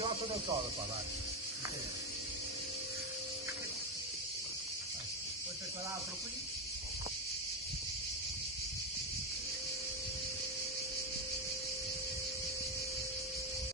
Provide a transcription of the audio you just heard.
campionato del collo qua, dai. Questo è quell'altro qui.